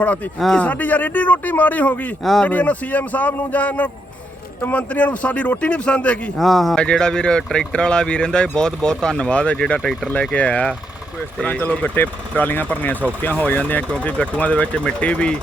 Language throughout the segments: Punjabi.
ਫੜਾਤੀ ਕਿ। ਸਾਡੀ ਯਾਰ ਏਡੀ ਰੋਟੀ ਮਾੜੀ ਹੋ ਗਈ ਜਿਹੜੀ। ਇਹਨਾਂ ਸੀਐਮ ਸਾਹਿਬ ਨੂੰ ਜਾਂ ਇਹਨਾਂ ਮੰਤਰੀਆਂ ਨੂੰ ਸਾਡੀ ਰੋਟੀ ਨਹੀਂ ਪਸੰਦ ਹੈਗੀ ਹਾਂ ਜਿਹੜਾ ਵੀਰ ਟਰੈਕਟਰ ਵਾਲਾ ਵੀਰ ਇਹਦਾ ਬਹੁਤ ਬਹੁਤ ਧੰਨਵਾਦ ਹੈ ਜਿਹੜਾ ਟਰੈਕਟਰ ਲੈ ਕੇ ਆਇਆ ਇਸ ਤਰ੍ਹਾਂ ਚਲੋ ਗੱਟੇ ਟਰਾਲੀਆਂ ਭਰਨੀਆਂ ਸੌਖੀਆਂ ਹੋ ਜਾਂਦੀਆਂ ਕਿਉਂਕਿ ਗੱਟੂਆਂ ਦੇ ਵਿੱਚ ਮਿੱਟੀ ਵੀ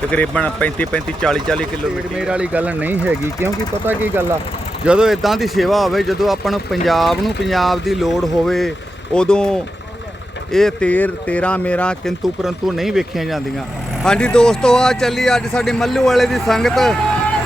ਤਕਰੀਬਨ 35 35 40 40 ਕਿਲੋ ਮਿੱਟੀ ਮੇਰ ਵਾਲੀ ਗੱਲ ਨਹੀਂ ਹੈਗੀ ਕਿਉਂਕਿ ਪਤਾ ਕੀ ਗੱਲ ਆ ਜਦੋਂ ਇਦਾਂ ਦੀ ਸੇਵਾ ਹੋਵੇ ਜਦੋਂ ਆਪਾਂ ਨੂੰ ਪੰਜਾਬ ਨੂੰ ਪੰਜਾਬ ਦੀ ਲੋੜ ਹੋਵੇ ਉਦੋਂ ਇਹ ਤੇਰ ਤੇਰਾ ਮੇਰਾ ਕਿੰਤੂ ਪਰੰਤੂ ਨਹੀਂ ਵੇਖੀਆਂ ਜਾਂਦੀਆਂ। ਹਾਂਜੀ ਦੋਸਤੋ, ਆ ਚੱਲੀ ਅੱਜ ਸਾਡੀ ਮੱਲੂ ਵਾਲੇ ਦੀ ਸੰਗਤ।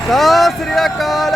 ਸਤਿ ਸ੍ਰੀ ਅਕਾਲ।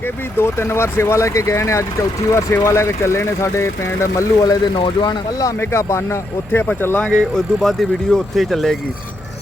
ਕਿ ਵੀ ਦੋ ਤਿੰਨ ਵਾਰ ਸੇਵਾ ਲੈ ਕੇ ਗਏ ਨੇ, ਅੱਜ ਚੌਥੀ ਵਾਰ ਸੇਵਾ ਲੈ ਕੇ ਚੱਲੇ ਨੇ ਸਾਡੇ ਪਿੰਡ ਮੱਲੂ ਵਾਲੇ ਦੇ ਨੌਜਵਾਨ। ਪੱਲਾ ਮੇਗਾ ਬੰਨ, ਉੱਥੇ ਆਪਾਂ ਚੱਲਾਂਗੇ ਉਸ ਤੋਂ ਬਾਅਦ ਦੀ ਵੀਡੀਓ ਉੱਥੇ ਚੱਲੇਗੀ।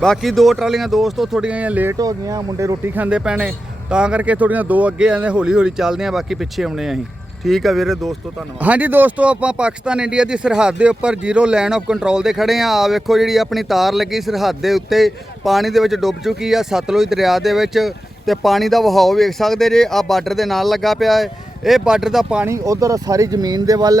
ਬਾਕੀ ਦੋ ਟਰਾਲੀਆਂ ਦੋਸਤੋ ਥੋੜੀਆਂ ਜਿਹੀਆਂ ਲੇਟ ਹੋ ਗਈਆਂ, ਮੁੰਡੇ ਰੋਟੀ ਖਾਂਦੇ ਪੈਣੇ ਤਾਂ ਕਰਕੇ ਥੋੜੀਆਂ ਦੋ ਅੱਗੇ ਆਂਦੇ ਹੌਲੀ ਹੌਲੀ ਚੱਲਦੇ ਆ, ਬਾਕੀ ਪਿੱਛੇ ਆਉਣੇ ਆ ਅਸੀਂ। ਠੀਕ ਆ ਵੀਰੇ ਦੋਸਤੋ ਧੰਨਵਾਦ। ਹਾਂਜੀ ਦੋਸਤੋ ਆਪਾਂ ਪਾਕਿਸਤਾਨ ਇੰਡੀਆ ਦੀ ਸਰਹੱਦ ਦੇ ਉੱਪਰ ਜ਼ੀਰੋ ਲਾਈਨ ਆਫ ਕੰਟਰੋਲ ਦੇ ਖੜੇ ਆ ਆ ਵੇਖੋ ਜਿਹੜੀ ਆਪਣੀ ਤਾਰ ਲੱਗੀ ਸਰਹੱਦ ਦੇ ਉੱਤੇ ਪਾਣੀ ਦੇ ਵਿੱਚ ਡੁੱਬ ਚੁੱਕੀ ਆ ਸਤਲੁਜ ਦਰਿਆ ਦੇ ਵਿੱਚ ਤੇ ਪਾਣੀ ਦਾ ਵਹਾਅ ਵੇਖ ਸਕਦੇ ਜੇ ਆ ਬਾਰਡਰ ਦੇ ਨਾਲ ਲੱਗਾ ਪਿਆ ਹੈ। ਇਹ ਬਾਰਡਰ ਦਾ ਪਾਣੀ ਉਧਰ ਸਾਰੀ ਜ਼ਮੀਨ ਦੇ ਵੱਲ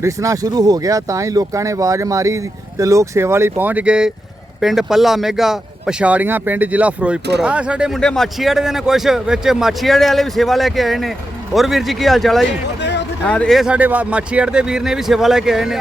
ਰਿਸਣਾ ਸ਼ੁਰੂ ਹੋ ਗਿਆ ਤਾਂ ਹੀ ਲੋਕਾਂ ਨੇ ਆਵਾਜ਼ ਮਾਰੀ ਤੇ ਲੋਕ ਸੇਵਾ ਲਈ ਪਹੁੰਚ ਗਏ। ਪਿੰਡ ਪੱਲਾ ਮੇਗਾ ਪਛਾੜੀਆਂ ਪਿੰਡ ਜ਼ਿਲ੍ਹਾ ਫਿਰੋਜ਼ਪੁਰ। ਆ ਸਾਡੇ ਮੁੰਡੇ ਮਾਛੀਆੜੇ ਦੇ ਨੇ ਕੁਛ ਵਿੱਚ ਮਾਛੀਆੜੇ ਵਾਲੇ ਵੀ ਸੇਵਾ ਲੈ ਕੇ ਆਏ ਨੇ। ਹੋਰ ਵੀਰ ਜੀ ਕੀ ਹਾਲ ਚਾਲ ਆ ਜੀ? ਹਾਂ ਇਹ ਸਾਡੇ ਮਾਛੀਆੜ ਦੇ ਵੀਰ ਨੇ ਵੀ ਸੇਵਾ ਲੈ ਕੇ ਆਏ ਨੇ।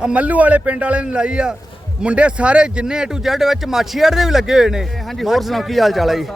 ਆ ਮੱਲੂ ਵਾਲੇ ਪਿੰਡ ਵਾਲੇ ਨੇ ਲਾਈ ਆ। ਮੁੰਡੇ ਸਾਰੇ ਜਿੰਨੇ A to Z ਵਿੱਚ ਮਾਛੀਆੜ ਦੇ ਵੀ ਲੱਗੇ ਹੋਏ ਨੇ। ਹੋਰ ਸੁਣਾਓ ਕੀ ਹਾਲ ਚਾਲ ਆ ਜੀ?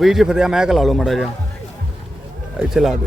ਵੀਰ ਜੀ ਫਤਿਹ ਮੈਂ ਲਾ ਲਓ ਮੜਾ ਜਾ ਇੱਥੇ ਲਾ ਦੋ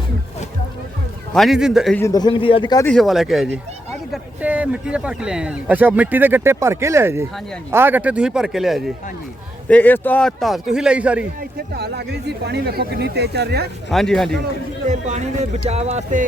ਹਾਂਜੀ ਜੀ ਜਿੰਦਰ ਸਿੰਘ ਜੀ ਅੱਜ ਕਾਦੀ ਸੇਵਾ ਲੈ ਕੇ ਆਏ ਜੀ? ਅੱਜ ਗੱਟੇ ਮਿੱਟੀ ਦੇ ਭਰ ਕੇ ਲਿਆਏ ਆ ਜੀ। ਅੱਛਾ ਮਿੱਟੀ ਦੇ ਗੱਟੇ ਭਰ ਕੇ ਲਿਆਏ ਜੀ? ਹਾਂਜੀ ਹਾਂਜੀ। ਆਹ ਗੱਟੇ ਤੁਸੀਂ ਭਰ ਕੇ ਲਿਆਏ ਜੀ? ਹਾਂਜੀ। ਤੇ ਇਸ ਤੋਂ ਆਹ ਧਾਕ ਤੁਸੀਂ ਲਈ ਸਾਰੀ? ਇੱਥੇ ਢਾਲ ਲੱਗ ਰਹੀ ਸੀ ਪਾਣੀ ਵੇਖੋ ਕਿੰਨੀ ਤੇਜ਼ ਚੱਲ ਰਿਹਾ। ਹਾਂਜੀ ਹਾਂਜੀ। ਤੇ ਪਾਣੀ ਦੇ ਬਚਾਅ ਵਾਸਤੇ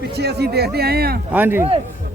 ਪਿੱਛੇ ਅਸੀਂ ਦੇਖਦੇ ਆਏ ਆ ਹਾਂਜੀ।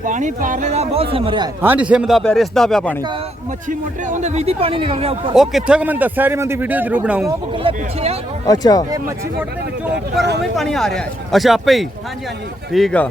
ਪਾਣੀ ਪਾਰਲੇ ਦਾ ਬਹੁਤ ਸਿਮ ਰਿਹਾ ਹੈ। ਹਾਂਜੀ ਸਿਮ ਦਾ ਪਿਆ ਰਿਸਦਾ ਪਿਆ ਪਾਣੀ। ਇੱਕ ਮੱਛੀ ਮੋਟਰ ਉਹਦੇ ਵਿੱਚ ਦੀ ਪਾਣੀ ਨਿਕਲ ਰਿਹਾ ਉੱਪਰ। ਉਹ ਕਿੱਥੇ ਕੁ ਮੈਨੂੰ ਦੱਸਿਆ ਜੀ ਮੈਂ ਦੀ ਵੀਡੀਓ ਜ਼ਰੂਰ ਬਣਾਉਂ ਉਹ ਕਿੱਲੇ ਪਿੱਛੇ ਆ। ਅੱਛਾ। ਤੇ ਮੱਛੀ ਮੋਟਰ ਦੇ ਵਿੱਚੋਂ ਉੱਪਰ ਉਵੇਂ ਹੀ ਪਾਣੀ ਆ ਰਿਹਾ ਹੈ। ਅੱਛਾ ਆਪੇ ਹੀ? ਹਾਂਜੀ ਹਾਂਜੀ। ਠੀਕ ਆ।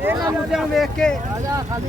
ਇਹਨਾਂ ਮੁੱਦਿਆਂ ਨੂੰ ਵੇਖ ਕੇ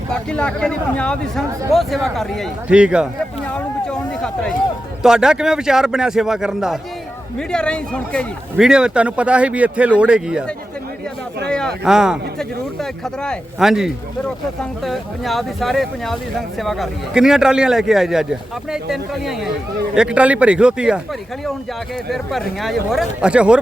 ਬਾਕੀ ਇਲਾਕੇ ਦੀ ਪੰਜਾਬ ਦੀ ਸੰਗਤ ਬਹੁਤ ਸੇਵਾ ਕਰ ਰਹੀ ਹੈ ਜੀ। ਠੀਕ ਆ। ਇਹ ਪੰਜਾਬ ਨੂੰ ਬਚਾਉਣ ਦੀ ਖਾਤਰ ਹੈ ਜੀ। ਤੁਹਾਡਾ ਕਿਵੇਂ ਵਿਚਾਰ ਬਣਿਆ ਸੇਵਾ ਕਰਨ ਦਾ? ਜੀ ਮੀਡੀਆ ਰਾਹੀਂ ਸੁਣ ਕੇ ਜੀ। ਵੀਡੀਓ ਵਿੱਚ ਤੁਹਾਨੂੰ ਪਤਾ ਹੈ ਵੀ ਇੱਥੇ ਲੋੜ ਹੈਗੀ ਆ। ਜਿੱਥੇ ਜਿੱਥੇ ਮੀਡੀਆ ਦੱਸ ਰਹੇ ਆ। ਹਾਂ। ਜਿੱਥੇ ਜ਼ਰੂਰਤ ਹੈ ਖਤਰਾ ਹੈ। ਹਾਂਜੀ। ਫਿਰ ਉੱਥੇ ਸੰਗਤ ਪੰਜਾਬ ਦੀ ਸਾਰੇ ਪੰਜਾਬ ਦੀ ਸੰਗਤ ਸੇਵਾ ਕਰ ਰਹੀ ਹੈ। ਕਿੰਨੀਆਂ ਟਰਾਲੀਆਂ ਲੈ ਕੇ ਆਏ ਜੀ ਅੱਜ? ਆਪਣੇ ਇੱਥੇ ਤਿੰਨ ਟਰਾਲੀਆਂ ਆਈਆਂ ਜੀ। ਇੱਕ ਟਰਾਲੀ ਭਰੀ ਖਲੋਤੀ ਆ। ਭਰੀ ਖੜੀ ਹੁਣ ਜਾ ਕੇ ਫਿਰ ਭਰ ਰਹੀਆਂ ਜੀ ਹੋਰ। ਅੱਛਾ ਹੋਰ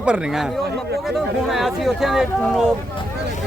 ਭਰਨੀਆਂ। ਉਹ ਮੱਕੋਗੇ ਤੋਂ ਫੋਨ ਆਇਆ ਸੀ ਉੱਥੇ ਦੇ ਨੋ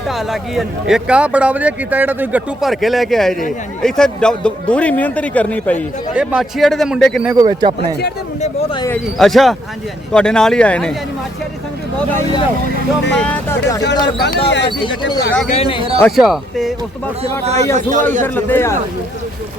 ਢਾਹ ਲੱਗੀ ਹੈ। ਇੱਕ ਆ ਬੜਾ ਵਧੀਆ ਕੀਤਾ ਜਿਹੜਾ ਤੁਸੀਂ ਗੱਟੂ ਭਰ ਕੇ ਲੈ ਕੇ ਆਏ ਜੀ। ਇੱਥੇ ਦ- ਦ- ਦੂਰੀ ਮਿਹਨਤ ਨਹੀਂ ਕਰਨੀ ਪਈ। ਇਹ ਮਾਛੀੜੇ ਦੇ ਮੁੰਡੇ ਕਿੰਨੇ ਕੋ ਵਿੱਚ ਆਪਣੇ? ਮਾਛੀਆੜ ਦੇ ਮੁੰਡੇ ਬਹੁਤ ਆਏ ਆ ਜੀ। ਅੱਛਾ। ਹਾਂਜੀ ਹਾਂਜੀ। ਤੁਹਾਡੇ ਨਾਲ ਹੀ ਆਏ ਨੇ। ਹਾਂਜੀ ਹਾਂਜੀ ਮਾਛੀਆੜ ਦੀ ਜੋ ਮੈਂ ਤਾਂ ਦਿਹਾੜੀਦਾਰ ਬੰਦਾ ਆਏ ਸੀ ਗੱਟੇ ਭਰਾ ਕੇ ਗਏ ਨੇ ਅੱਛਾ। ਤੇ ਉਸ ਤੋਂ ਬਾਅਦ ਸੇਵਾ ਕਰਾਈ ਆ ਸੁਬਾਹ ਵੀ ਫਿਰ ਲੱਦੇ ਆ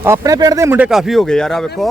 ਆਪਣੇ ਪਿੰਡ ਦੇ ਮੁੰਡੇ ਕਾਫੀ ਹੋ ਗਏ ਯਾਰ ਆ ਵੇਖੋ।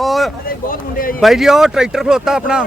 ਬਹੁਤ ਮੁੰਡੇ ਆ ਜੀ ਬਾਈ ਜੀ ਉਹ ਟਰੈਕਟਰ ਖਲੋਤਾ ਆਪਣਾ।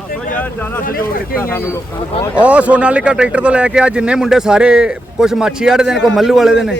ਉਹ ਸੋਨਾਲੀਕਾ ਟਰੈਕਟਰ ਤੋਂ ਲੈ ਕੇ ਆ, ਜਿੰਨੇ ਮੁੰਡੇ ਸਾਰੇ ਕੁਝ ਮਾਛੀ ਆੜੇ ਦੇ ਨੇ, ਕੋਈ ਮੱਲੂ ਵਾਲੇ ਦੇ ਨੇ।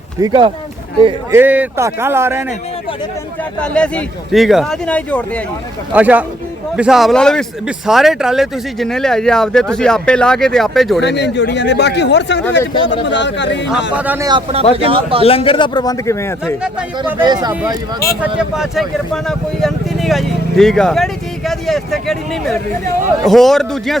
ਠੀਕ ਆ। ਤੇ ਇਹ ਧਾਕਾਂ ਲਾ ਰਹੇ ਨੇ। ਤੁਹਾਡੇ ਤਿੰਨ ਚਾਰ ਟਾਲੇ ਸੀ ਠੀਕ ਆ। ਨਾਲ ਦੀ ਨਾਲ ਹੀ ਜੋੜਦੇ ਆ ਜੀ ਅੱਛਾ ਵੀ ਹਿਸਾਬ ਲਾ ਲਓ ਵੀ ਵੀ ਸਾਰੇ ਟਰਾਲੇ ਤੁਸੀਂ ਜਿੰਨੇ ਲਿਆਏ ਜੇ ਆਪਦੇ ਤੁਸੀਂ ਆਪੇ ਲਾ ਕੇ ਤੇ ਆਪੇ ਜੋੜੇ ਨੇ। ਜੋੜੀ ਜਾਂਦੇ। ਬਾਕੀ ਹੋਰ ਸੰਗਤ ਵਿੱਚ ਬਹੁਤ ਮਦਦ ਕਰ ਰਹੀ ਹੈ ਆਪਾਂ ਦਾ ਨੇ ਆਪਣਾ ਬਾਕੀ ਲੰਗਰ ਦਾ ਪ੍ਰਬੰਧ ਕਿਵੇਂ ਆ ਇੱਥੇ? ਉਹ ਸੱਚੇ ਪਾਤਸ਼ਾਹ ਦੀ ਕਿਰਪਾ ਨਾਲ ਕੋਈ ਅੰਤ ਹੀ ਨਹੀਂਗਾ ਜੀ। ਠੀਕ ਆ। ਕਿਹੜੀ ਚੀਜ਼ ਕਹਦੀ ਹੈ ਇੱਥੇ ਕਿਹੜੀ ਨਹੀਂ ਮਿਲ ਰਹੀ। ਹੋਰ ਦੂਜੀਆਂ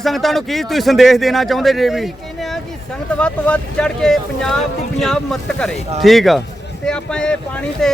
ਸੰਗਤਾਂ ਨੂੰ ਕੀ ਤੁਸੀਂ ਸੰਦੇਸ਼ ਦੇਣਾ ਚਾਹੁੰਦੇ ਜੇ ਵੀ? ਕਹਿੰਦੇ ਆ ਕਿ ਸੰਗਤ ਵੱਧ ਤੋਂ ਵੱਧ ਚੜ ਕੇ ਪੰਜਾਬ ਦੀ ਪੰਜਾਬ ਮਦਦ ਕਰੇ। ਠੀਕ ਆ। ਤੇ ਆਪਾਂ ਇਹ ਪਾਣੀ ਤੇ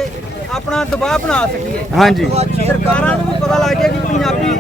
ਆਪਣਾ ਦਬਾਅ ਬਣਾ ਸਕੀਏ। ਹਾਂਜੀ। ਸਰਕਾਰਾਂ ਨੂੰ ਵੀ ਪਤਾ ਲੱਗ ਗਿਆ ਕਿ ਪੰਜਾਬੀ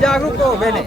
ਜਾਗਰੂਕ ਹੋ ਗਏ ਨੇ।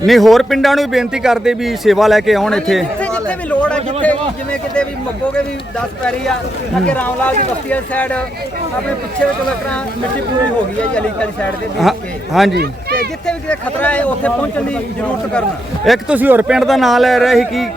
ਨਹੀਂ ਹੋਰ ਪਿੰਡਾਂ ਨੂੰ ਵੀ ਬੇਨਤੀ ਕਰਦੇ ਵੀ ਸੇਵਾ ਲੈ ਕੇ ਆਉਣ ਇੱਥੇ। ਜਿੱਥੇ ਜਿੱਥੇ ਵੀ ਲੋੜ ਹੈ ਜਿੱਥੇ ਜਿਵੇਂ ਕਿਤੇ ਵੀ ਮੱਕੋਗੇ ਵੀ 10 ਪੈਰੀ ਆ ਅੱਗੇ ਰਾਮਲਾਲ ਦੀ ਬਸਤੀ ਵਾਲੀ ਸਾਈਡ ਆਪਣੇ ਪਿੱਛੇ ਵਿੱਚ ਲੱਕੜਾਂ ਮਿੱਟੀ ਪੂਰੀ ਹੋ ਗਈ ਹੈ ਜੀ ਅਲੀ ਵਾਲੀ ਸਾਈਡ ਤੇ ਦੇਖ ਕੇ ਹਾਂਜੀ। ਤੇ ਜਿੱਥੇ ਵੀ ਕਿਤੇ ਖਤਰਾ ਹੈ ਉੱਥੇ ਪਹੁੰਚਣ ਦੀ ਜ਼ਰੂਰਤ ਕਰਨਾ। ਇੱਕ ਤੁਸੀਂ ਹੋਰ ਪਿੰਡ ਦਾ ਨਾਂ ਲੈ ਰਹੇ ਸੀ ਕੀ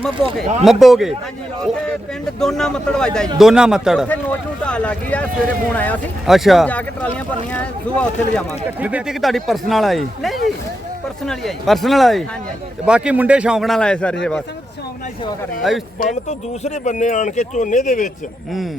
ਮੱਬੋਗੇ। ਮੱਬੋਗੇ। ਹਾਂਜੀ ਉੱਥੇ ਪਿੰਡ ਦੋਨਾ ਮੱਤੜ ਵੱਜਦਾ ਜੀ। ਦੋਨਾ ਮੱਤੜ। ਉੱਥੇ ਨੋਚ ਨੂੰ ਢਾਹ ਲੱਗੀ ਆ ਸਵੇਰੇ ਫੋਨ ਆਇਆ ਸੀ। ਅੱਛਾ। ਜਾ ਕੇ ਟਰਾਲੀਆਂ ਭਰਨੀਆਂ ਸੁਬਾਹ ਉੱਥੇ ਲਿਜਾਵਾਂਗੇ। ਬੀਬੀ ਕਿ ਤੁਹਾਡੀ ਪਰਸਨਲ ਆਈ ਨਹੀਂ ਜੀ ਪਰਸਨਲੀ ਆਈ ਪਰਸਨਲ ਆਈ ਹਾਂਜੀ ਹਾਂਜੀ। ਤੇ ਬਾਕੀ ਮੁੰਡੇ ਸ਼ੌਂਕ ਨਾਲ ਆਏ ਸਾਰੇ ਸੇਵਾ। ਸ਼ੌਂਕ ਨਾਲ ਹੀ ਸੇਵਾ ਕਰ ਰਹੀ ਬੰਨ ਤੋਂ ਦੂਸਰੇ ਬੰਨੇ ਆਣ ਕੇ ਝੋਨੇ ਦੇ ਵਿੱਚ।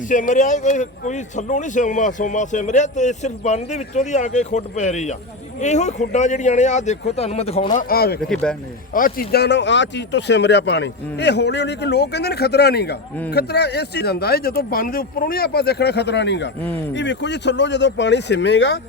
ਸਿਮਰਿਆ ਕੋਈ- ਕੋਈ ਥੱਲੋਂ ਨਹੀਂ ਸਿਮਾ ਸੋਮਾ ਸਿਮਰਿਆ ਤੇ ਸਿਰਫ ਬੰਨ ਦੇ ਵਿੱਚੋਂ ਦੀ ਆ ਕੇ ਖੁੱਡ ਪੈ ਰਹੀ ਆ। ਇਹੋ ਹੀ ਖੁੱਡਾਂ ਜਿਹੜੀਆਂ ਨੇ ਆ ਦੇਖੋ ਤੁਹਾਨੂੰ ਮੈਂ ਦਿਖਾਉਣਾ ਆ ਵੇਖੋ। ਦੇਖੀ ਬਹਿਣ ਨੇ ਆ ਚੀਜ਼ਾਂ ਨਾਲ ਆ ਚੀਜ਼ ਤੋਂ ਸਿਮਰਿਆ ਪਾਣੀ। ਇਹ ਹੌਲੀ ਹੌਲੀ ਕਿ ਲੋਕ ਕਹਿੰਦੇ ਨੇ ਖਤਰਾ ਨਹੀਂਗਾ। ਖਤਰਾ ਇਸ ਚੀਜ਼ ਜਾਂਦਾ ਹੈ ਜਦੋਂ ਬੰਨ ਦੇ ਉੱਪਰੋਂ ਨਹੀਂ ਆਪਾਂ ਦੇਖਣਾ ਖਤਰਾ ਨਹੀਂਗਾ। ਇਹ ਵੇਖੋ ਜੀ ਥੱਲੋਂ ਜਦੋਂ ਪਾਣੀ ਸਿਮੇਗਾ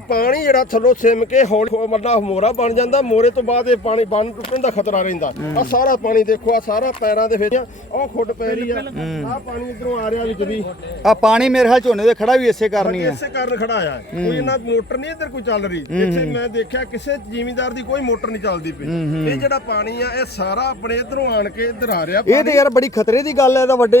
ਪਾਣੀ ਜਿਹੜਾ ਥੱਲੋਂ ਸਿਮ ਕੇ ਹੌਲੀ ਮੱਲਾ ਮੋਰਾ ਬਣ ਜਾਂਦਾ। ਮੋਰੇ ਤੋਂ ਬਾਅਦ ਇਹ ਪਾਣੀ ਬੰਨ ਟੁੱਟਣ ਦਾ ਖਤਰਾ ਰਹਿੰਦਾ। ਆ ਸਾਰਾ ਪਾਣੀ ਦੇਖੋ ਆ ਸਾਰਾ ਪੈਰਾਂ ਦੇ ਵਿੱਚ। ਉਹ ਖੁੱਡ ਪੈ ਰਹੀ ਆ। ਆ ਪਾਣੀ ਇਧਰੋਂ ਆ ਰਿਹਾ ਵਿੱਚ ਦੀ ਆ ਪਾਣੀ ਮੇਰੇ ਹਾਲ ਝੋਨੇ ਦੇ ਖੜਾ ਵੀ ਇਸੇ ਕਰਨੀ ਹੈ ਇਸੇ ਕਾਰਨ ਖੜਾ ਆ। ਕੋਈ ਇਹਨਾਂ ਮੋਟਰ ਨਹੀਂ ਇੱਧਰ ਕੋਈ ਚੱਲ ਰਹੀ। ਇੱਥੇ ਮੈਂ ਦੇਖਿਆ ਕਿਸੇ ਜ਼ਿਮੀਂਦਾਰ ਦੀ ਕੋਈ ਮੋਟਰ ਨਹੀਂ ਚੱਲਦੀ ਪਈ। ਇਹ ਜਿਹੜਾ ਪਾਣੀ ਆ ਇਹ ਸਾਰਾ ਆਪਣੇ ਇਧਰੋਂ ਆਣ ਕੇ ਇੱਧਰ ਆ ਰਿਹਾ ਇਹ ਤੇ ਯਾਰ ਬੜੀ ਖਤਰੇ ਦੀ ਗੱਲ ਹੈ ਤਾਂ ਵੱਡੇ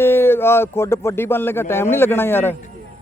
ਆਹ ਖੁੱਡ ਵੱਡੀ ਬਣ ਲੱਗਾ ਟਾਈਮ ਨਹੀਂ ਲੱਗਣਾ ਯਾਰ।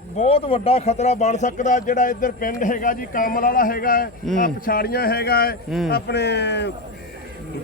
ਬਹੁਤ ਵੱਡਾ ਖਤਰਾ ਬਣ ਸਕਦਾ ਜਿਹੜਾ ਇੱਧਰ ਪਿੰਡ ਹੈਗਾ ਜੀ ਕਾਮਲ ਵਾਲਾ ਹੈਗਾ ਹੈ ਆ ਪਛਾੜੀਆਂ ਹੈਗਾ ਹੈ। ਆਪਣੇ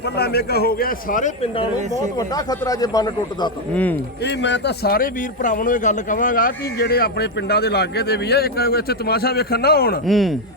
ਪੱਲਾ ਮੇਗਾ ਹੋ ਗਿਆ ਸਾਰੇ ਪਿੰਡਾਂ ਨੂੰ ਬਹੁਤ ਵੱਡਾ ਖਤਰਾ ਜੇ ਬੰਨ ਟੁੱਟਦਾ ਤਾਂ। ਇਹ ਮੈਂ ਤਾਂ ਸਾਰੇ ਵੀਰ ਭਰਾਵਾਂ ਨੂੰ ਇਹ ਗੱਲ ਕਹਾਂਗਾ ਕਿ ਜਿਹੜੇ ਆਪਣੇ ਪਿੰਡਾਂ ਦੇ ਲਾਗੇ ਦੇ ਵੀ ਆ ਇੱਕ ਇੱਥੇ ਤਮਾਸ਼ਾ ਵੇਖਣ ਨਾ ਆਉਣ।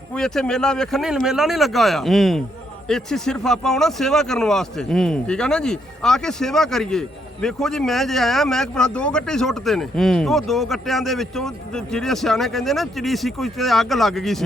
ਕੋਈ ਇੱਥੇ ਮੇਲਾ ਵੇਖਣ ਨਹੀਂ ਮੇਲਾ ਨਹੀਂ ਲੱਗਾ ਆ। ਇੱਥੇ ਸਿਰਫ ਆਪਾਂ ਆਉਣਾ ਸੇਵਾ ਕਰਨ ਵਾਸਤੇ। ਠੀਕ ਆ ਨਾ ਜੀ? ਆ ਕੇ ਸੇਵਾ ਕਰੀਏ। ਵੇਖੋ ਜੀ ਮੈਂ ਜੇ ਆਇਆ ਮੈਂ ਆਪਣਾ ਦੋ ਗੱਟੇ ਸੁੱਟਦੇ ਨੇ। ਉਹ ਦੋ ਗੱਟਿਆਂ ਦੇ ਵਿੱਚੋਂ ਜਿਹੜੇ ਸਿਆਣੇ ਕਹਿੰਦੇ ਨਾ ਚਿੜੀ ਸੀ ਕੋਈ ਤੇ ਅੱਗ ਲੱਗ ਗਈ ਸੀ।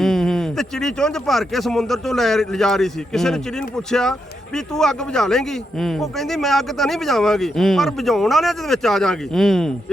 ਤੇ ਚਿੜੀ ਚੁੰਝ ਭਰ ਕੇ ਸਮੁੰਦਰ ਚੋਂ ਲੈ ਲਿਜਾ ਰਹੀ ਸੀ। ਕਿਸੇ ਨੇ ਚਿੜੀ ਨੂੰ ਪੁੱਛਿਆ ਵੀ ਤੂੰ ਅੱਗ ਬੁਝਾ ਲੇਂਗੀ। ਉਹ ਕਹਿੰਦੀ ਮੈਂ ਅੱਗ ਤਾਂ ਨਹੀਂ ਬੁਝਾਵਾਂਗੀ ਪਰ ਬੁਝਾਉਣ ਵਾਲਿਆਂ ਦੇ ਵਿੱਚ ਆ ਜਾਾਂਗੀ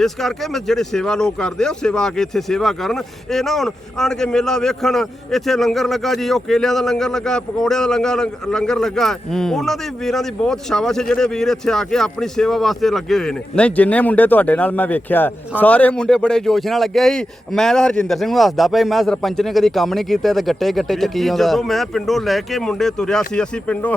ਇਸ ਕਰਕੇ ਮੈਂ ਜਿਹੜੇ ਸੇਵਾ ਲੋਕ ਕਰਦੇ ਆ ਸੇਵਾ ਆ ਕੇ ਇੱਥੇ ਸੇਵਾ ਕਰਨ। ਇਹ ਨਾ ਹੁਣ ਆਣ ਕੇ ਮੇਲਾ ਵੇਖਣ ਇੱਥੇ ਲੰਗਰ ਲੱਗਾ ਜੀ ਉਹ ਕੇਲਿਆਂ ਦਾ ਲੰਗਰ ਲੱਗਾ ਪਕੌੜਿਆਂ ਦਾ ਲੰਗਰ ਲੰਗਰ ਲੱਗਾ। ਉਹਨਾਂ ਦੇ ਵੀਰਾਂ ਦੀ ਬਹੁਤ ਸ਼ਾਬਾਸ਼ ਹੈ ਜਿਹੜੇ ਵੀਰ ਇੱਥੇ ਆ ਕੇ ਆਪਣੀ ਸੇਵਾ ਵਾਸਤੇ ਲੱਗੇ ਹੋਏ ਨੇ। ਨਹੀਂ ਜਿੰਨੇ ਮੁੰਡੇ ਤੁਹਾਡੇ ਨਾਲ ਮੈਂ ਵੇਖਿਆ ਸਾਰੇ ਮੁੰਡੇ ਬੜੇ ਜੋਸ਼ ਨਾਲ ਲੱਗੇ ਸੀ। ਮੈਂ ਤਾਂ ਹਰਜਿੰਦਰ ਸਿੰਘ ਨੂੰ ਹੱਸਦਾ ਪਿਆ ਮੈਂ ਸਰਪੰਚ ਨੇ ਕਦੀ ਕੰਮ ਨਹੀਂ ਕੀਤਾ ਤੇ ਗੱਟੇ ਗੱਟੇ ਚੱਕੀ ਆਉਂਦਾ? ਜਦੋਂ ਮੈਂ ਪਿੰਡੋਂ ਲੈ ਕੇ ਮੁੰਡੇ ਤੁਰਿਆ ਸੀ ਅਸੀਂ ਪਿੰਡੋਂ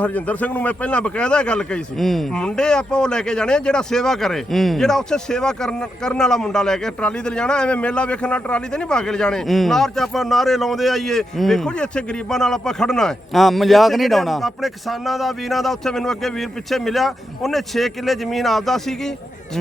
ਹਰਜਿੰਦਰ ਸਿੰਘ ਨੂੰ ਮੈਂ ਪਹਿਲਾਂ ਬਕਾਇਦਾ ਗੱਲ ਕਹੀ ਸੀ। ਮੁੰਡੇ ਆਪਾਂ ਉਹ ਲੈ ਕੇ ਜਾਣੇ ਆ ਜਿਹੜਾ ਸੇਵਾ ਕਰੇ। ਜਿਹੜਾ ਉੱਥੇ ਸੇਵਾ ਕਰਨ ਕਰਨ ਵਾਲਾ ਮੁੰਡਾ ਲੈ ਕੇ ਟਰਾਲੀ ਤੇ ਲਿਜਾਣਾ ਐਵੇਂ ਮੇਲਾ ਵੇਖਣ ਨਾਲ ਟਰਾਲੀ ਤੇ ਨਹੀਂ ਪਾ ਕੇ ਲਿਜਾਣੇ। ਨਾਰ ਚ ਆਪਾਂ ਨਾਰੇ ਲਾਉਂਦੇ ਆਈਏ। ਵੇਖੋ ਜੀ ਇੱਥੇ ਗਰੀਬਾਂ ਨਾਲ ਆਪਾਂ ਖੜਨਾ ਹੈ। ਹਾਂ ਮਜ਼ਾਕ ਨਹੀਂ ਡਾਉਣਾ। ਆਪਣੇ ਕਿਸਾਨਾਂ ਦਾ ਵੀਰਾਂ ਦਾ ਉੱਥੇ ਮੈਨੂੰ ਅੱਗੇ ਵੀਰ ਪਿੱਛੇ ਮਿਲਿਆ। ਉਹਨੇ 6 ਕਿੱਲੇ ਜ਼ਮੀਨ ਆਪਦਾ ਸੀਗੀ।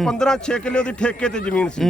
15 6 ਕਿੱਲੇ ਉਹਦੀ ਠੇਕੇ ਤੇ ਜ਼ਮੀਨ ਸੀ।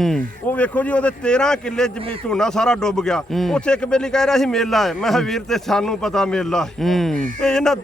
ਉਹ ਵੇਖੋ ਜੀ ਉਹਦੇ 13 ਕਿੱਲੇ ਜ਼ਮੀਨ ਝੋਨਾ ਸਾਰਾ ਡੁੱਬ ਗਿਆ। ਉੱਥੇ ਇੱਕ ਬੇਲੀ ਕਹਿ ਰਿਹਾ ਸੀ ਮੇਲਾ ਹੈ। ਮੈਂ ਕਿਹਾ ਵੀਰ ਤੇ ਸਾਨੂੰ ਪਤਾ ਮੇਲਾ ਹੂੰ। ਇਹ ਇਹਨਾਂ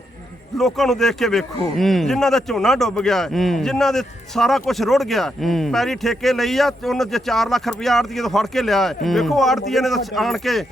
ਲੋਕਾਂ ਨੂੰ ਦੇਖ ਕੇ ਵੇਖੋ। ਜਿਨ੍ਹਾਂ ਦਾ ਝੋਨਾ ਡੁੱਬ ਗਿਆ ਜਿਨ੍ਹਾਂ ਦੇ ਸਾਰਾ ਕੁਝ ਰੁੜ ਗਿਆ। ਪੈਰੀ ਠੇਕੇ ਲਈ ਆ ਉਹਨਾਂ ਜੇ 4 ਲੱਖ ਰੁਪਇਆ ਆੜਤੀਏ ਤੋਂ ਫੜ ਕੇ ਲਿਆ ਵੇਖੋ ਆੜਤੀਏ ਨੇ ਤਾਂ ਆਣ ਕੇ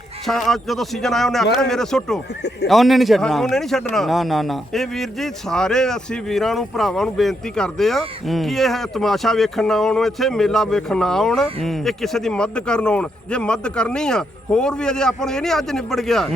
ਜਦੋਂ ਸੀਜ਼ਨ ਆਇਆ ਉਹਨੇ ਆਖਣਾ ਮੇਰੇ ਸੁੱਟੋ। ਉਹਨੇ ਨਹੀਂ ਛੱਡਣਾ। ਉਹਨੇ ਨਹੀਂ ਛੱਡਣਾ। ਨਾ ਨਾ ਨਾ। ਇਹ ਵੀਰ ਜੀ ਸਾਰੇ ਅਸੀਂ ਵੀਰਾਂ ਨੂੰ ਭਰਾਵਾਂ ਨੂੰ ਬੇਨਤੀ ਕਰਦੇ ਆ ਕਿ ਇਹ ਤਮਾਸ਼ਾ ਵੇਖਣ ਨਾ ਆਉਣ ਇੱਥੇ ਮੇਲਾ ਵੇਖਣ ਨਾ ਆਉਣ। ਇਹ ਕਿਸੇ ਦੀ ਮਦਦ ਕਰਨ ਆਉਣ। ਜੇ ਮਦਦ ਕਰਨੀ ਆ ਹੋਰ ਵੀ ਅਜੇ ਆਪਾਂ ਨੂੰ ਇਹ ਨਹੀਂ ਅੱਜ ਨਿਬੜ ਗਿਆ।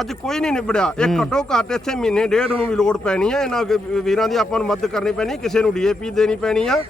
ਅੱਜ ਕੋਈ ਨਹੀਂ ਨਿਬੜਿਆ। ਇਹ ਘੱਟੋ ਘੱਟ ਇੱਥੇ ਮਹੀਨੇ ਡੇਢ ਨੂੰ ਵੀ ਲੋੜ ਪੈਣੀ ਆ ਇਹਨਾਂ ਵੀਰਾਂ ਦੀ ਆਪਾਂ ਨੂੰ ਮਦਦ ਕਰਨੀ ਪੈਣੀ ਕਿਸੇ ਨੂੰ ਡੀਏਪੀ ਦੇਣੀ ਪੈਣੀ ਆ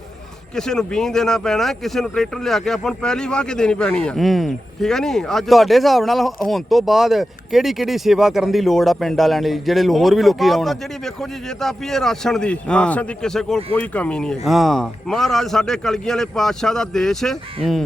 ਕਿਸੇ ਨੂੰ ਬੀਨ ਦੇਣਾ ਪੈਣਾ ਕਿਸੇ ਨੂੰ ਟਰੈਕਟਰ ਲਿਆ ਕੇ ਆਪਾਂ ਨੂੰ ਪਹਿਲੀ ਵਾਹ ਕੇ ਦੇਣੀ ਪੈਣੀ ਆ। ਹੂੰ। ਠੀਕ ਹੈ ਨਹੀਂ ਅੱਜ ਤੁਹਾਡੇ ਹਿਸਾਬ ਨਾਲ ਹੋ- ਹੋਣ ਤੋਂ ਬਾਅਦ ਕਿਹੜੀ ਕਿਹੜੀ ਸੇਵਾ ਕਰਨ ਦੀ ਲੋੜ ਆ ਪਿੰਡ ਵਾਲਿਆਂ ਦੀ ਜਿਹੜੇ ਹੋਰ ਵੀ ਲੋਕੀ ਆਉਣ? ਜਿਹੜੀ ਵੇਖੋ ਜੀ ਜੇ ਤਾਂ ਆਪੀ ਇਹ ਰਾਸ਼ਨ ਦੀ ਰਾਸ਼ਨ ਦੀ ਕਿਸੇ ਕੋਲ ਕੋਈ ਕਮੀ ਨਹੀਂ ਹੈ ਹਾਂ। ਮਹਾਰਾਜ ਸਾਡੇ ਕਲਗੀਆਂ ਵਾਲੇ ਪਾਤਸ਼ਾਹ ਦਾ ਦੇਸ਼ ਹੈ।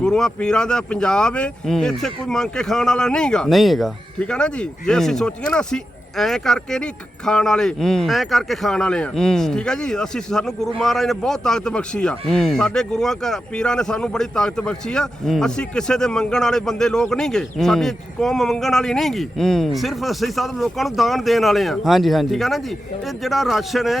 ਗੁਰੂਆਂ ਪੀਰਾਂ ਦਾ ਪੰਜਾਬ ਹੈ। ਇੱਥੇ ਕੋਈ ਮੰਗ ਕੇ ਖਾਣ ਵਾਲਾ ਨਹੀਂਗਾ। ਨਹੀਂ ਹੈਗਾ ਠੀਕ ਹੈ ਨਾ ਜੀ? ਜੇ ਅਸੀਂ ਸੋਚੀਏ ਨਾ ਅਸੀਂ ਐ ਕਰਕੇ ਨਹੀਂ ਖਾਣ ਵਾਲੇ ਐ ਕਰਕੇ ਖਾਣ ਵਾਲੇ ਆ। ਠੀਕ ਹੈ ਜੀ? ਅਸੀਂ ਸਾਨੂੰ ਗੁਰੂ ਮਹਾਰਾਜ ਨੇ ਬਹੁਤ ਤਾਕਤ ਬਖਸ਼ੀ ਆ। ਸਾਡੇ ਗੁਰੂਆਂ ਪੀਰਾਂ ਨੇ ਸਾਨੂੰ ਬੜੀ ਤਾਕਤ ਬਖਸ਼ੀ ਆ। ਅਸੀਂ ਕਿਸੇ ਦੇ ਮੰਗਣ ਵਾਲੇ ਬੰਦੇ ਲੋਕ ਨਹੀਂਗੇ ਸਾਡੀ ਕੌਮ ਮੰਗਣ ਵਾਲੀ ਨਹੀਂਗੀ ਹੂੰ। ਸਿਰਫ ਅਸੀਂ ਸਾਰੇ ਲੋਕਾਂ ਨੂੰ ਦਾਨ ਦੇਣ ਵਾਲੇ ਆ। ਹਾਂਜੀ ਹਾਂਜੀ। ਠੀਕ ਹੈ ਨਾ ਜੀ? ਇਹ ਜਿਹੜਾ ਰਾਸ਼ਨ ਹੈ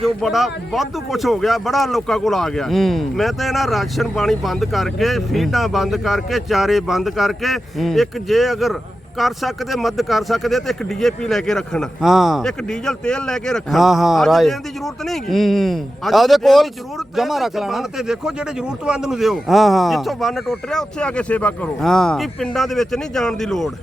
ਜੋ ਬੜਾ ਵਾਧੂ ਕੁਝ ਹੋ ਗਿਆ ਬੜਾ ਲੋਕਾਂ ਕੋਲ ਆ ਗਿਆ। ਮੈਂ ਤਾਂ ਇਹਨਾਂ ਰਾਸ਼ਨ ਪਾਣੀ ਬੰਦ ਕਰਕੇ ਫੀਡਾਂ ਬੰਦ ਕਰਕੇ ਚਾਰੇ ਬੰਦ ਕਰਕੇ ਇੱਕ ਜੇ ਅਗਰ ਕਰ ਸਕਦੇ ਮਦਦ ਕਰ ਸਕਦੇ ਤੇ ਇੱਕ ਡੀਏਪੀ ਲੈ ਕੇ ਰੱਖਣ। ਹਾਂ। ਇੱਕ ਡੀਜ਼ਲ ਤੇਲ ਲੈ ਕੇ ਰੱਖਣ। ਹਾਂ, ਹਾਂ, ਰਾਏ। ਦੇਣ ਦੀ ਜ਼ਰੂਰਤ ਨਹੀਂ ਹੈਗੀ। ਹੂੰ ਅੱਜ ਆਪਦੇ ਦੇਣ ਕੋਲ ਦੀ ਜ਼ਰੂਰਤ ਹੈ ਜਮਾ ਤੇ ਰੱਖ ਲੈਣਾ। ਬੰਨ ਤੇ ਦੇਖੋ ਜਿਹੜੇ ਜ਼ਰੂਰਤਮੰਦ ਨੂੰ ਦਿਓ। ਹਾਂ ਹਾਂ। ਜਿੱਥੋਂ ਬੰਨ ਟੁੱਟ ਰਿਹਾ ਉੱਥੇ ਆ ਕੇ ਸੇਵਾ ਕਰੋ। ਹਾਂ। ਕਿ ਪਿੰਡਾਂ ਦੇ ਵਿੱਚ ਨਹੀਂ ਜਾਣ ਦੀ ਲੋੜ।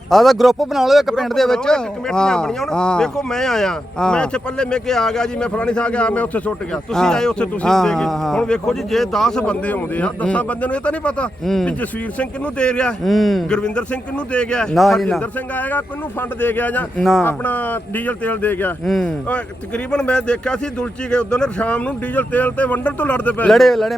ਆਦਾ ਗਰੁੱਪ ਬਣਾ ਲਓ ਇੱਕ ਪਿੰਡ ਦੇ ਵਿੱਚ। ਬਣਾਓ, ਇੱਕ ਕਮੇਟੀਆਂ ਬਣੀਆਂ ਹੁਣ। ਹਾਂ। ਵੇਖੋ ਮੈਂ ਆਇਆ। ਮੈਂ ਇੱਥੇ ਪੱਲੇ ਮੇ ਕੇ ਆ ਗਿਆ ਜੀ ਮੈਂ ਫਲਾਣੀ ਥਾਂ ਗਿਆ ਮੈਂ ਉੱਥੇ ਸੁੱਟ ਗਿਆ। ਤੁਸੀਂ ਆਏ ਉੱਥੇ ਤੁਸੀਂ ਹਾਂ, ਦੇ ਗਏ। ਹਾਂ, ਹਾਂ। ਹੁਣ ਵੇਖੋ ਜੀ ਜੇ 10 ਬੰਦੇ ਆਉਂਦੇ ਆ 10 ਬੰਦੇ ਨੂੰ ਇਹ ਤਾਂ ਨਹੀਂ ਪਤਾ ਵੀ ਜਸਵੀਰ ਸਿੰਘ ਕਿਹਨੂੰ ਦੇ ਰਿਹਾ। ਹੂੰ। ਗੁਰਵਿੰਦਰ ਸਿੰਘ ਕਿਹਨੂੰ ਦੇ ਗਿਆ। ਨਾ ਜੀ, ਨਾ। ਹਰਜਿੰਦਰ ਸਿੰਘ ਆਏਗਾ ਕਿਹਨੂੰ ਫੰਡ ਦੇ ਗਿਆ ਜਾਂ ਨਾ। ਆਪਣਾ ਡੀਜ਼ਲ ਤੇਲ ਦੇ ਗਿਆ। ਹੂੰ। ਤਕਰੀਬਨ ਮੈਂ ਦੇਖਿਆ ਸੀ ਦੁਲਚੀ ਗਏ ਉਦੋਂ ਸ਼ਾਮ ਨੂੰ ਡੀਜ਼ਲ ਤੇਲ ਤੇ ਵੰਡਣ ਤੋਂ ਲੜਦੇ ਪਏ ਲੜੇ ਲੜੇ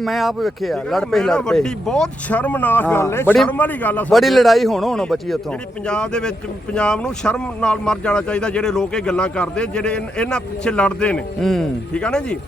ਮੈਂ ਆਪ ਵੇਖਿਆ ਲੜ ਪਏ ਲੜ ਪਏ। ਵੱਡੀ ਬਹੁਤ ਸ਼ਰਮਨਾਕ ਗੱਲ ਹੈ ਬੜੀ- ਸ਼ਰਮ ਵਾਲੀ ਗੱਲ ਆ ਬੜੀ। ਲੜਾਈ ਹੁਣ ਹੁਣ ਬਚੀ ਉੱਥੋਂ। ਜਿਹੜੀ ਪੰਜਾਬ ਦੇ ਵਿੱਚ ਪੰਜਾਬ ਨੂੰ ਸ਼ਰਮ ਨਾਲ ਮਰ ਜਾਣਾ ਚਾਹੀਦਾ ਜਿਹੜੇ ਲੋਕ ਇਹ ਗੱਲਾਂ ਕਰਦੇ ਜਿਹੜੇ ਇਨ- ਇਹਨਾਂ ਪਿੱਛੇ ਲੜਦੇ ਨੇ। ਹੂੰ। ਠੀਕ ਆ ਨਾ ਜੀ?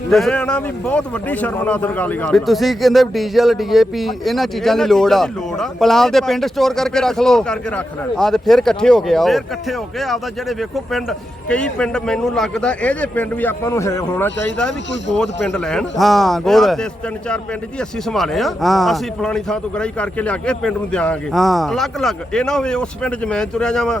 ਮੈਂ ਆਣਾ ਵੀ ਬਹੁਤ ਵੱਡੀ ਸ਼ਰਮਨਾਕ ਵਾਲੀ ਗੱਲ ਵੀ ਆ। ਤੁਸੀਂ ਕਹਿੰਦੇ ਡੀਜ਼ਲ ਡੀਏਪੀ ਇਹਨਾਂ ਚੀਜ਼ਾਂ ਦੀ ਲੋੜ ਆ। ਲੋੜ ਆ। ਪਲਾਵ ਦੇ ਪਿੰਡ ਸਟੋਰ ਕਰਕੇ ਰੱਖ ਲਓ। ਕਰਕੇ ਰੱਖ ਲੈਣ। ਆ ਤੇ ਫਿਰ ਇਕੱਠੇ ਹੋ ਕੇ ਆਓ। ਫੇਰ ਇਕੱਠੇ ਹੋ ਕੇ ਆਪਦਾ ਜਿਹੜੇ ਵੇਖੋ ਪਿੰਡ ਕਈ ਪਿੰਡ ਮੈਨੂੰ ਲੱਗਦਾ ਇਹ ਜੇ ਪਿੰਡ ਵੀ ਆਪਾਂ ਨੂੰ ਹੈ- ਹੋਣਾ ਚਾਹੀਦਾ ਵੀ ਕੋਈ ਗੋਦ ਪਿੰਡ ਲੈਣ। ਹਾਂ ਗੋਦ। ਤੇ ਤਿੰਨ ਚਾਰ ਪਿੰਡ ਜੀ ਅਸੀਂ ਸੰਭਾਲੇ ਆ। ਹਾਂ। ਅਸੀਂ ਫਲਾਣੀ ਥਾਂ ਤੋਂ ਗਰਾਈ ਕਰਕੇ ਲਿਆ ਕੇ ਪਿੰਡ ਨੂੰ ਦਿਆਂਗੇ। ਹਾਂ। ਅਲੱਗ-ਅਲੱਗ ਇਹ ਨਾ ਹੋਵੇ ਉਸ ਪਿੰਡ 'ਚ ਮੈਂ ਤੁਰਿਆ ਜਾਵਾਂ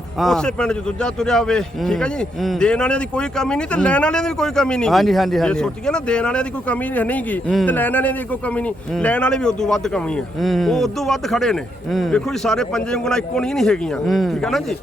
ਉਸੇ ਪਿੰਡ 'ਚ ਦੂਜਾ ਤੁਰਿਆ ਹੋਵੇ ਠੀਕ ਹੈ ਜੀ? ਦੇਣ ਵਾਲਿਆਂ ਦੀ ਕੋਈ ਕਮੀ ਨਹੀਂ ਤੇ ਲੈਣ ਵਾਲਿਆਂ ਦੀ ਵੀ ਕੋਈ ਕਮੀ ਨਹੀਂ। ਹਾਂਜੀ, ਹਾਂਜੀ, ਹਾਂਜੀ, ਜੇ ਸੋਚ ਕੇ ਨਾ ਦੇਣ ਵਾਲਿਆਂ ਦੀ ਕੋਈ ਕਮੀ ਨਹੀਂ ਗੀ ਤੇ ਲੈਣ ਵਾਲਿਆਂ ਦੀ ਕੋਈ ਕਮੀ ਨਹੀਂ। ਲੈਣ ਵਾਲੇ ਵੀ ਉਦੋਂ ਵੱਧ ਕਮੀ ਹੈ। ਉਹ ਉਦੋਂ ਵੱਧ ਖੜੇ ਨੇ। ਵੇਖੋ ਜੀ ਸਾਰੇ ਪੰਜੇ ਉਂਗਲਾਂ ਇੱਕੋ ਨਹੀਂ ਨਹੀਂ ਹੈਗੀਆਂ। ਠੀਕ ਹੈ ਨਾ ਜੀ?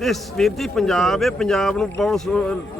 ਤੇ ਵੀਰ ਜੀ ਪੰਜਾਬ ਹੈ ਪੰਜਾਬ ਨੂੰ ਬਹੁਤ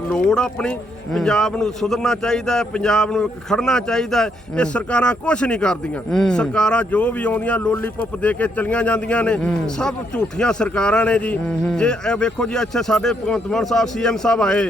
ਲੋੜ ਆ ਆਪਣੀ। ਪੰਜਾਬ ਨੂੰ ਸੁਧਰਨਾ ਚਾਹੀਦਾ ਹੈ ਪੰਜਾਬ ਨੂੰ ਇੱਕ ਖੜਨਾ ਚਾਹੀਦਾ ਹੈ ਇਹ ਸਰਕਾਰਾਂ ਕੁਝ ਨਹੀਂ ਕਰਦੀਆਂ। ਸਰਕਾਰਾਂ ਜੋ ਵੀ ਆਉਂਦੀਆਂ ਲੋਲੀਪੌਪ ਦੇ ਕੇ ਚਲੀਆਂ ਜਾਂਦੀਆਂ ਨੇ ਸਭ ਝੂਠੀਆਂ ਸਰਕਾਰਾਂ ਨੇ ਜੀ। ਜੇ ਇਹ ਵੇਖੋ ਜੀ ਅੱਛਾ ਸਾਡੇ ਭਗਵੰਤ ਮਾਨ ਸਾਹਿਬ ਸੀਐਮ ਸਾਹਿਬ ਆਏ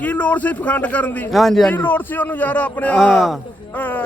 ਕੀ ਲੋੜ ਸੀ ਪਖੰਡ ਕਰਨ ਦੀ? ਕੀ। ਲੋੜ ਸੀ ਉਹਨੂੰ ਯਾਰ ਆਪਣੇ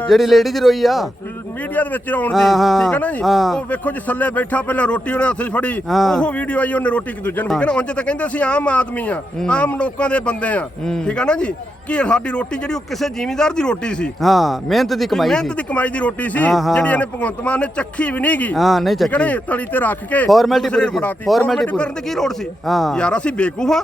ਜਿਹੜੀ ਲੇਡੀਜ਼ ਰੋਈ ਆ। ਮੀਡੀਆ ਦੇ ਵਿੱਚ ਆਉਣ ਦੀ ਠੀਕ ਹੈ ਨਾ ਜੀ। ਉਹ ਵੇਖੋ ਜੀ ਥੱਲੇ ਬੈਠਾ ਪਹਿਲਾਂ ਰੋਟੀ ਉਹਨੇ ਹੱਥ 'ਚ ਫੜੀ। ਉਹ ਵੀਡੀਓ ਆਈ ਉਹਨੇ ਰੋਟੀ ਕਿ ਦੂਜੇ ਨੂੰ। ਠੀਕ ਹੈ ਨਾ? ਉਂਝ ਤਾਂ ਕਹਿੰਦੇ ਸੀ ਆਮ ਆਦਮੀ ਆ ਆਮ ਲੋਕਾਂ ਦੇ ਬੰਦੇ ਆ। ਠੀਕ ਹੈ ਨਾ ਜੀ? ਕਿ ਸਾਡੀ ਰੋਟੀ ਜਿਹੜੀ ਉਹ ਕਿਸੇ ਜ਼ਿਮੀਂਦਾਰ ਦੀ ਰੋਟੀ ਸੀ। ਹਾਂ ਮਿਹਨਤ ਦੀ ਕਮਾਈ ਮਿਹਨਤ ਸੀ। ਦੀ ਕਮਾਈ ਦੀ ਰੋਟੀ ਸੀ ਜਿਹੜੀ। ਇਹਨੇ ਭਗਵੰਤ ਮਾਨ ਨੇ ਚੱਖੀ ਵੀ ਨਹੀਂ ਗਈ ਹਾਂ, ਨਹੀਂ ਨਾ ਚੱਖੀ। ਜੀ, ਤਲੀ ਤੇ ਰੱਖ ਕੇ ਨੂੰ ਪੂਰੀ। ਕੀਤੀ। Formality ਕਰਨ ਦੀ ਕੀ ਲੋੜ ਸੀ? ਹਾਂ। ਯਾਰ ਅਸੀਂ ਬੇਕੂਫ ਆ।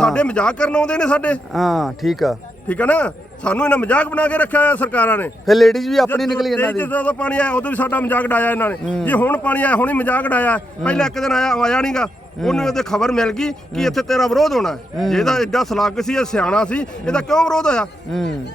ਸਾਡੇ ਮਜ਼ਾਕ ਕਰਨ ਆਉਂਦੇ ਨੇ ਸਾਡੇ। ਹਾਂ ਠੀਕ ਆ। ਠੀਕ ਹੈ ਨਾ? ਸਾਨੂੰ ਇਹਨਾਂ ਮਜ਼ਾਕ ਬਣਾ ਕੇ ਰੱਖਿਆ ਹੋਇਆ ਸਰਕਾਰਾਂ ਨੇ। ਫਿਰ ਲੇਡੀਜ਼ ਵੀ ਆਪਣੀ ਨਿਕਲੀ ਇਹਨਾਂ ਦੀ। ਜਦੋਂ ਪਾਣੀ ਆਇਆ ਉਦੋਂ ਵੀ ਸਾਡਾ ਮਜ਼ਾਕ ਡਾਇਆ ਇਹਨਾਂ ਨੇ। ਜੇ ਹੁਣ ਪਾਣੀ ਆਇਆ ਹੁਣ ਹੀ ਮਜ਼ਾਕ ਡਾਇਆ ਪਹਿਲਾਂ ਇੱਕ ਦਿਨ ਆਇਆ ਆਇਆ ਨਹੀਂਗਾ ਉਹਨੂੰ ਉਹਦੇ ਖਬਰ ਮਿਲ ਗਈ ਕਿ ਇੱਥੇ ਤੇਰਾ ਵਿਰੋਧ ਹੋਣਾ ਹੈ। ਜੇ ਇਹਦਾ ਐਡਾ ਸਲੱਗ ਸੀ ਇਹ ਸਿਆਣਾ ਸੀ। ਇਹਦਾ ਕਿਉਂ ਵਿਰੋਧ ਹੋਇਆ?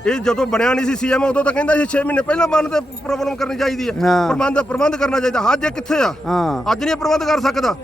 ਇਹ ਜਦੋਂ ਬਣਿਆ ਨਹੀਂ ਸੀ ਸੀਐਮ ਉਦੋਂ ਤਾਂ ਕਹਿੰਦਾ ਸੀ 6 ਮਹੀਨੇ ਪਹਿਲਾਂ ਬੰਨ ਤੇ ਪ੍ਰੋਬਲਮ ਕਰਨੀ ਚਾਹੀਦੀ ਹੈ। ਪ੍ਰਬੰਧ ਪ੍ਰਬੰਧ ਕਰਨਾ ਚਾਹੀਦਾ। ਅੱਜ ਇਹ ਕਿੱਥੇ ਆ? ਅੱਜ ਨਹੀਂ ਪ੍ਰਬੰਧ ਕਰ ਸਕਦਾ।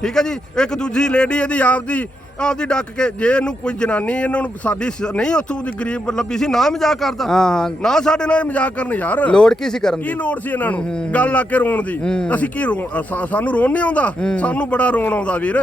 ਠੀਕ ਹੈ ਜੀ? ਇੱਕ ਦੂਜੀ ਲੇਡੀ ਇਹਦੀ ਆਪਦੀ ਆਪਦੀ ਡੱਕ ਕੇ ਜੇ ਇਹਨੂੰ ਕੋਈ ਜਨਾਨੀ ਇਹਨਾਂ ਨੂੰ ਸਾਡੀ ਸ- ਨਹੀਂ ਉੱਥੋਂ ਦੀ ਗਰੀਬ ਲੱਭੀ ਸੀ ਨਾ ਮਜ਼ਾਕ ਕਰਦਾ। ਹਾਂ ਨਾ ਸਾਡੇ ਨਾਲ ਮਜ਼ਾਕ ਕਰਨ ਯਾਰ। ਲੋੜ ਕੀ ਸੀ ਕਰਨ ਕੀ ਦੀ ਲੋੜ ਸੀ ਇਹਨਾਂ ਨੂੰ? ਗੱਲ ਲਾ ਕੇ ਰੋਣ ਦੀ। ਅਸੀਂ ਕੀ ਰੋ- ਸਾ- ਸਾਨੂੰ ਰੋਣ ਨਹੀਂ ਆਉਂਦਾ? ਸਾਨੂੰ ਬੜਾ ਰੋਣ ਆਉਂਦਾ ਵੀਰ।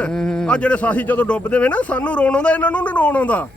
ਆ ਜਿਹੜੇ ਸਾਹੀ ਜਦੋਂ ਡੁੱਬਦੇ ਵੇ ਨਾ ਸਾਨੂੰ ਰੋਣ ਆਉਂਦਾ ਇਹਨਾਂ ਨੂੰ ਨੀ ਰੋਣ ਆਉਂਦਾ।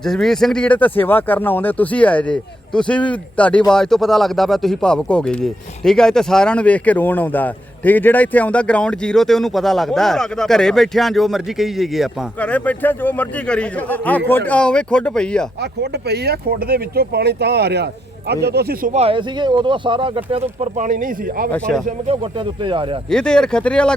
ਜਸਵੀਰ ਸਿੰਘ ਜੀ ਜਿਹੜੇ ਤਾਂ ਸੇਵਾ ਕਰਨ ਆਉਂਦੇ ਤੁਸੀਂ ਆਏ ਜੇ। ਤੁਸੀਂ ਵੀ ਤੁਹਾਡੀ ਆਵਾਜ਼ ਤੋਂ ਪਤਾ ਲੱਗਦਾ ਪਿਆ ਤੁਸੀਂ ਭਾਵੁਕ ਹੋ ਗਏ ਜੀ। ਠੀਕ ਹੈ ਇਹ ਤਾਂ ਸਾਰਿਆਂ ਨੂੰ ਵੇਖ ਕੇ ਰੋਣ ਆਉਂਦਾ। ਠੀਕ ਹੈ, ਜਿਹੜਾ ਇੱਥੇ ਆਉਂਦਾ ਗਰਾਊਂਡ ਜ਼ੀਰੋ ਤੇ ਉਹਨੂੰ ਪਤਾ ਲੱਗਦਾ। ਉਹਨੂੰ ਲੱਗਦਾ ਘਰੇ ਪਤਾ। ਬੈਠਿਆਂ ਜੋ ਮਰਜ਼ੀ ਕਹੀ ਜਾਈਏ ਆਪਾਂ। ਘਰੇ ਬੈਠੇ ਜੋ ਮਰਜ਼ੀ ਕਰੀ ਜੋ ਆ ਖੁੱਡ ਆ ਹੋਵੇ ਖੁੱਡ ਪਈ ਆ। ਆ ਖੁੱਡ ਪਈ ਆ ਖੁੱਡ ਦੇ ਵਿੱਚੋਂ ਪਾਣੀ ਤਾਂ ਆ ਰਿਹਾ। ਅੱਜ ਜਦੋਂ ਅਸੀਂ ਸਵੇਰ ਆਏ ਸੀਗੇ ਉਦੋਂ ਸਾਰਾ ਗੱਟਿਆਂ ਤੋਂ ਉੱਪਰ ਪਾਣੀ ਨਹੀਂ ਸੀ। ਆ ਅੱਛਾ। ਪਾਣੀ ਸਿਮ ਕੇ ਉਹ ਗੱਟਿਆਂ ਦੇ ਉੱਤੇ ਜਾ ਰਿਹਾ। ਇਹ ਤੇ ਯਾਰ ਖਤਰੇ ਵਾਲਾ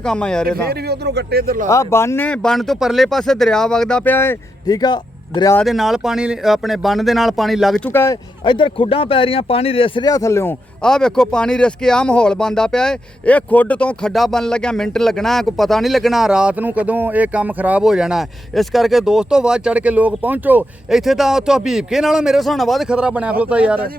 ਕੰਮ ਆ ਯਾਰ ਇਹਦਾ। ਫੇਰ ਵੀ ਉਧਰੋਂ ਗੱਟੇ ਇੱਧਰ ਲਾ ਆ। ਬੰਨ ਹੈ ਬੰਨ ਤੋਂ ਪਰਲੇ ਪਾਸੇ ਦਰਿਆ ਵਗਦਾ ਪਿਆ ਹੈ ਠੀਕ ਆ? ਦਰਿਆ ਦੇ ਨਾਲ ਪਾਣੀ ਆਪਣੇ ਬੰਨ ਦੇ ਨਾਲ ਪਾਣੀ ਲੱਗ ਚੁੱਕਾ ਹੈ। ਇੱਧਰ ਖੁੱਡਾਂ ਪੈ ਰਹੀਆਂ ਪਾਣੀ ਰਿਸ ਰਿਹਾ ਥੱਲਿਓਂ। ਆਹ ਵੇਖੋ ਪਾਣੀ ਰਿਸ ਕੇ ਆ ਮਾਹੌਲ ਬਣਦਾ ਪਿਆ ਹੈ। ਇਹ ਖੁੱਡ ਤੋਂ ਖੱਡਾ ਬਣ ਲੱਗਿਆ ਮਿੰਟ ਲੱਗਣਾ ਕੋਈ ਪਤਾ ਨਹੀਂ ਲੱਗਣਾ ਰਾਤ ਨੂੰ ਕਦੋਂ ਇਹ ਕੰਮ ਖਰਾਬ ਹੋ ਜਾਣਾ। ਇਸ ਕਰਕੇ ਦੋਸਤੋ ਵੱਧ ਚੜ ਕੇ ਲੋਕ ਪਹੁੰਚੋ। ਇੱਥੇ ਤਾਂ ਉੱਥੋਂ ਹਬੀਬ ਕੇ ਨਾਲੋਂ ਮੇਰੇ ਹਿਸਾਬ ਨਾਲ ਵੱਧ ਖਤਰਾ ਬਣਿਆ ਖਲੋਤਾ ਯਾਰ। ਜੀ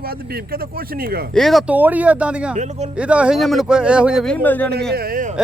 ਵੱਧ ਬੀਬ ਕੇ ਤਾਂ ਕੁਝ ਨਹੀਂਗਾ ਇਹ ਤਾਂ ਤੋੜ ਹੀ ਇਦਾਂ ਦੀਆਂ। ਇਹ ਤਾਂ ਇਹੋ ਜਿਹੀਆਂ ਮੈਨੂੰ ਇਹੋ ਜਿਹੇ ਵੀ ਮਿਲ ਜਾਣਗੀਆਂ।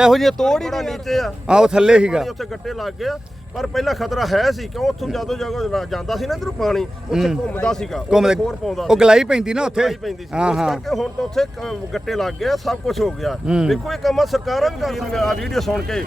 ਇਹੋ ਜਿਹੀਆਂ ਤੋੜ ਹੀ ਨੀਚੇ ਆ। ਥੱਲੇ ਹੀਗਾ ਉੱਥੇ ਗੱਟੇ ਲੱਗ ਗਏ ਪਰ ਪਹਿਲਾਂ ਖਤਰਾ ਹੈ ਸੀ ਕਿਉਂ ਉੱਥੋਂ ਜਦੋਂ ਜਦੋਂ ਜਾਂਦਾ ਸੀ ਨਾ ਇਧਰੋਂ ਪਾਣੀ ਉੱਥੇ ਘੁੰਮਦਾ ਸੀਗਾ ਘੁੰਮਦੇ ਹੋਰ ਪਾਉਂਦਾ ਉਹ ਗਲਾਈ ਪੈਂਦੀ ਨਾ ਉੱਥੇ? ਗਲਾਈ ਪੈਂਦੀ ਸੀ। ਕਰਕੇ ਹੁਣ ਤਾਂ ਉੱਥੇ ਕ- ਗੱਟੇ ਲੱਗ ਗਏ ਸਭ ਕੁਝ ਹੋ ਗਿਆ। ਦੇਖੋ ਇਹ ਕੰਮ ਸਰਕਾਰਾਂ ਵੀ ਕਰ ਸਕਦੀਆਂ ਆ ਵੀਡੀਓ ਸੁਣ ਕੇ।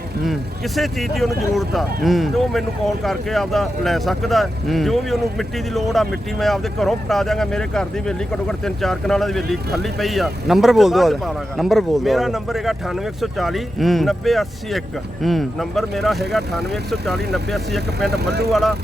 ਕਿਸੇ ਚੀਜ਼ ਦੀ ਉਹਨੂੰ ਜ਼ਰੂਰਤ ਆ ਤੇ ਉਹ ਮੈਨੂੰ ਕਾਲ ਕਰਕੇ ਆਪਦਾ ਲੈ ਸਕਦਾ ਹੈ। ਜੋ ਵੀ ਉਹਨੂੰ ਮਿੱਟੀ ਦੀ ਲੋੜ ਆ ਮਿੱਟੀ ਮੈਂ ਆਪਦੇ ਘਰੋਂ ਪਟਾ ਦਿਆਂਗਾ ਮੇਰੇ ਘਰ ਦੀ ਵੇਲੀ ਘੱਟੋ ਘੱਟ 3-4 ਕਨਾਲਾਂ ਦੀ ਵੇਲੀ ਖਾਲੀ ਪਈ ਆ ਨੰਬਰ ਬੋਲ ਦਿਓ ਲਾਂਗਾ। ਨੰਬਰ ਬੋਲ ਦਿਓ ਮੇਰਾ ਆਦਾ। ਨੰਬਰ ਹੈਗਾ 98140 ਹੂੰ। 9081 ਹੂੰ। ਨੰਬਰ ਮੇਰਾ ਹੈਗਾ 98140 9081 ਪਿੰਡ ਮੱਲੂ ਵਾਲਾ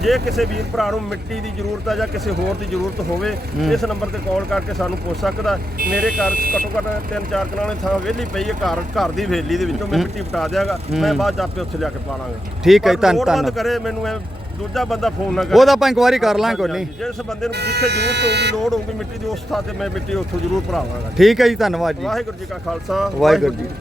ਜੇ ਕਿਸੇ ਵੀਰ ਭਰਾ ਨੂੰ ਮਿੱਟੀ ਦੀ ਜ਼ਰੂਰਤ ਹੈ ਜਾਂ ਕਿਸੇ ਹੋਰ ਦੀ ਜ਼ਰੂਰਤ ਹੋਵੇ ਇਸ ਨੰਬਰ ਤੇ ਕਾਲ ਕਰਕੇ ਸਾਨੂੰ ਪੁੱਛ ਸਕਦਾ ਮੇਰੇ ਘਰ ਘੱਟੋ ਘੱਟ ਤਿੰਨ ਚਾਰ ਕਨਾਲੇ ਥਾਂ ਵਿਹਲੀ ਪਈ ਹੈ ਘਰ ਘਰ ਦੀ ਹਵੇਲੀ ਦੇ ਵਿੱਚੋਂ ਮੈਂ ਮਿੱਟੀ ਪਟਾ ਦਿਆਂਗਾ ਮੈਂ ਬਾਅਦ 'ਚ ਆਪੇ ਉੱਥੇ ਜਾ ਕੇ ਪਾ ਲਾਂਗਾ ਠੀਕ ਹੈ ਜੀ, ਧੰਨ- ਧੰਨ। ਕਰੇ ਮੈਨੂੰ ਇਹ ਦੂਜਾ ਬੰਦਾ ਫੋਨ ਨਾ ਕਰੇ। ਉਹਦਾ ਆਪਾਂ ਇਨਕੁਆਇਰੀ ਕਰ ਲਾਂਗੇ ਕੋਈ ਨਹੀਂ। ਜਿਸ ਬੰਦੇ ਨੂੰ ਜਿੱਥੇ ਜ਼ਰੂਰਤ ਹੋਊਗੀ ਲੋੜ ਹੋਊਗੀ ਮਿੱਟੀ ਦੀ ਉਸ ਥਾਂ ਤੇ ਮੈਂ ਮਿੱਟੀ ਉੱਥੋਂ ਜ਼ਰੂਰ ਭਰਾਵਾਂਗਾ। ਠੀਕ ਹੈ ਜੀ ਧੰਨਵਾਦ ਜੀ। ਵਾਹਿਗੁਰੂ ਜੀ ਕਾ ਖਾਲਸਾ ਵਾਹਿਗੁਰੂ ਜੀ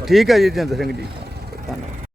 ਠੀਕ ਹੈ ਜੀ ਜਿੰਦਰ ਸਿੰਘ ਜੀ।